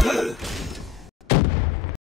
Huh?